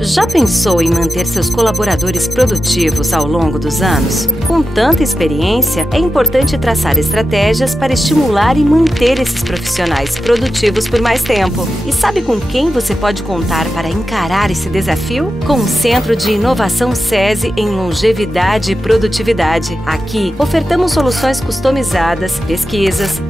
Já pensou em manter seus colaboradores produtivos ao longo dos anos? Com tanta experiência, é importante traçar estratégias para estimular e manter esses profissionais produtivos por mais tempo. E sabe com quem você pode contar para encarar esse desafio? Com o Centro de Inovação SESI em Longevidade e Produtividade. Aqui, ofertamos soluções customizadas, pesquisas,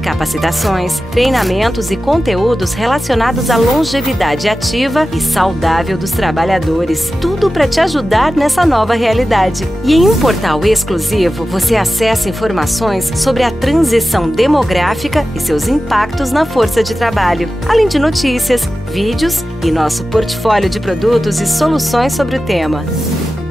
capacitações, treinamentos e conteúdos relacionados à longevidade ativa e saudável dos trabalhadores trabalhadores. Tudo para te ajudar nessa nova realidade. E em um portal exclusivo, você acessa informações sobre a transição demográfica e seus impactos na força de trabalho, além de notícias, vídeos e nosso portfólio de produtos e soluções sobre o tema.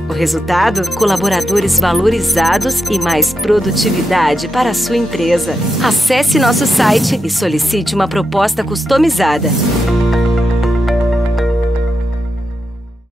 O resultado? Colaboradores valorizados e mais produtividade para a sua empresa. Acesse nosso site e solicite uma proposta customizada.